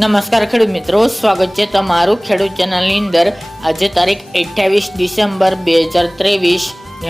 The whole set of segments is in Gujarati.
નમસ્કાર ખેડૂત મિત્રો, સ્વાગત છે તમારું ખેડૂત ચેનલની અંદર. આજે તારીખ અઠ્યાવીસ ડિસેમ્બર બે હજાર ત્રેવીસ.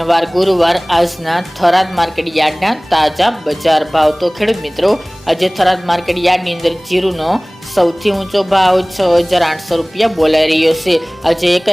વાર ગુરુવાર, આજના થરાદ માર્કેટ યાર્ડના તાજા બજાર ભાવ. તો ખેડૂત મિત્રો, આજે થરાદ માર્કેટ યાર્ડની અંદર જીરુનો સૌથી ઊંચો ભાવ છ હજાર આઠસો રૂપિયા બોલાઈ રહ્યો છે. આજે એક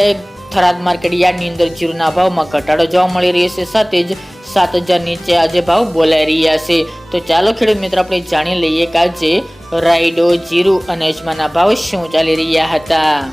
થરાદ માર્કેટ યાર્ડની અંદર જીરુના ભાવમાં ઘટાડો જોવા મળી રહ્યો છે. સાથે જ સાત હજાર નીચે આજે ભાવ બોલાઈ રહ્યા છે. તો ચાલો ખેડૂત મિત્રો, આપણે જાણી લઈએ કે આજે રાયડો, જીરું અને અજમાના ભાવ શું ચાલી રહ્યા હતા?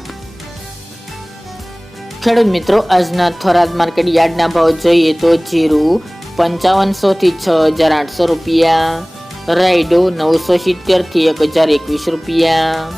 ખેડૂત મિત્રો, આજના થરાદ માર્કેટ યાર્ડના ભાવ જોઈએ તો જીરું પંચાવનસો થી છ હજાર આઠસો રૂપિયા, રાયડો નવસો સિત્તેરથી એક હજાર એકવીસ રૂપિયા,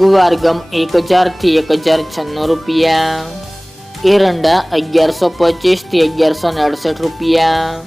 ગુવારગમ એક હજારથી એક હજાર છન્નું રૂપિયા, એરંડા અગિયારસો પચીસથી અગિયારસો ને અડસઠ રૂપિયા,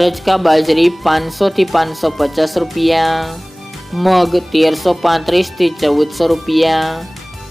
રજકા બાજરી પાંચસો થી પાંચસો પચાસ રૂપિયા મગ તેરસો પાંત્રીસથી ચૌદસો રૂપિયા,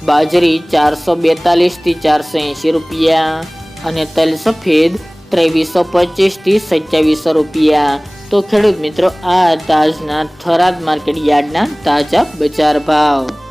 બાજરી ચારસો બેતાલીસથી ચારસો એંશી રૂપિયા અને તલ સફેદ ત્રેવીસો પચીસથી સત્યાવીસો રૂપિયા. તો ખેડૂત મિત્રો, આ તાજના થરાદ માર્કેટ યાર્ડના તાજા બજાર ભાવ.